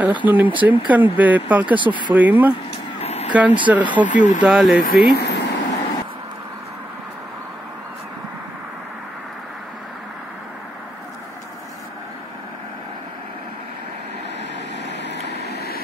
אנחנו נמצאים כאן בפארק הסופרים, כאן זה רחוב יהודה הלוי.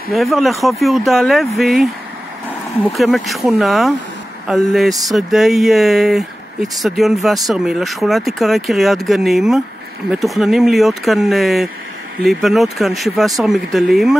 מעבר לרחוב יהודה הלוי מוקמת שכונה על אה, שרידי איצטדיון וסרמיל. השכונה תיקרא קריית גנים. מתוכננים להיות כאן אה, להיבנות כאן 17 מגדלים,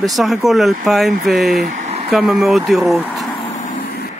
בסך הכל אלפיים וכמה מאות דירות.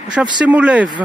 עכשיו שימו לב,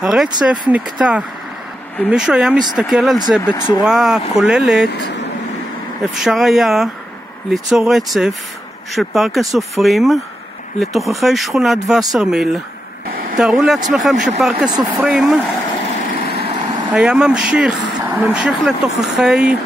הרצף נקטע. אם מישהו היה מסתכל על זה בצורה כוללת, אפשר היה ליצור רצף של פארק הסופרים לתוככי שכונת וסרמיל. תארו לעצמכם שפארק הסופרים היה ממשיך, ממשיך לתוככי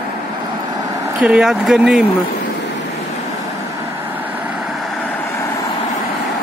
קריית גנים.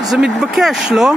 זה מתבקש, לא?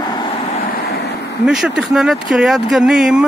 מי שתכנן את קריית גנים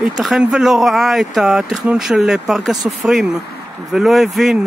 ייתכן ולא ראה את התכנון של פארק הסופרים ולא הבין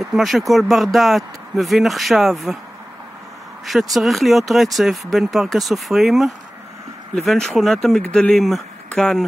את מה שכל בר דעת מבין עכשיו שצריך להיות רצף בין פארק הסופרים לבין שכונת המגדלים כאן